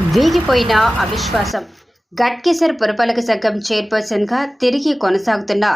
వీగిపోయిన అవిశ్వాసం. గట్కేసర్ పురపాలక సంఘం చైర్పర్సన్గా తిరిగి కొనసాగుతున్న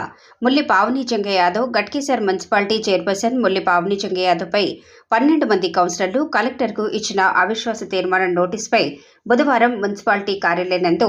ముల్లి పావని చెంగ యాదవ్ గట్కేసర్ మున్సిపాలిటీ చైర్పర్సన్ ముల్లి పావని చెంగ యాదవ్పై పన్నెండు మంది కౌన్సిలర్లు కలెక్టర్కు ఇచ్చిన అవిశ్వాస తీర్మానం నోటీసుపై బుధవారం మున్సిపాలిటీ కార్యాలయం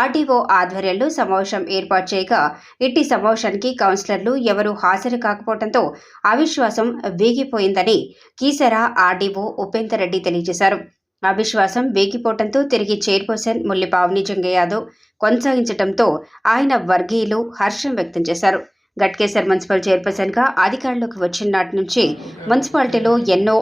ఆర్డీఓ ఆధ్వర్యంలో సమావేశం ఏర్పాటు చేయగా ఇట్టి సమావేశానికి కౌన్సిలర్లు ఎవరూ హాజరు కాకపోవడంతో అవిశ్వాసం వీగిపోయిందని కీసర ఆర్డీఓ ఉపేందర్ రెడ్డి తెలియజేశారు. అవిశ్వాసం వేగిపోవటంతో తిరిగి చైర్పర్సన్ ముల్లి పావని జంగ యాదవ్ కొనసాగించడంతో ఆయన వర్గీయులు హర్షం వ్యక్తం చేశారు. గట్కేసర్ మున్సిపల్ చైర్పర్సన్గా అధికారంలోకి వచ్చిన నాటి నుంచి మున్సిపాలిటీలో ఎన్నో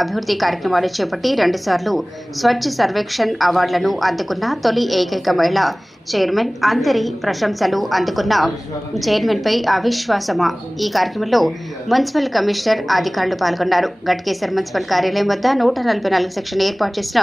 అభివృద్ధి కార్యక్రమాలు చేపట్టి రెండుసార్లు స్వచ్ఛ సర్వేక్షణ్ అవార్డులను అందుకున్న తొలి ఏకైక మహిళ చైర్మన్ అందరి ప్రశంసలు అందుకున్న చైర్మన్పై అవిశ్వాసమా? ఈ కార్యక్రమంలో మున్సిపల్ కమిషనర్ అధికారులు పాల్గొన్నారు. గట్కేసర్ మున్సిపల్ కార్యాలయం వద్ద నూట నలభై నాలుగు సెక్షన్ ఏర్పాటు చేసిన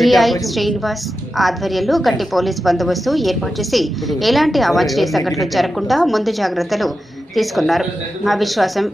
జిఐ శ్రీనివాస్ ఆధ్వర్యంలో గట్టి పోలీస్ బందోబస్తు ఏర్పాటు చేసి ఎలాంటి అవాంఛనీయ సంఘటనలు జరగకుండా ముందు జాగ్రత్తలు తీసుకున్నారు. అవిశ్వాసం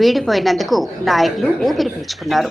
వీడిపోయినందుకు నాయకులు ఊపిరి పీల్చుకున్నారు.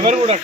ఎవరు కూడా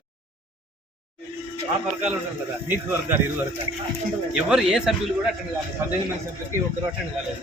ఆ వర్గాలు కదా మీకు వర్గాలు ఇరు వర్గాలు. ఎవరు ఏ సభ్యులు కూడా అటెండ్ కాలేదు. పద్దెనిమిది మంది సభ్యులకి ఒక్కరు అటెండ్ కాలేదు.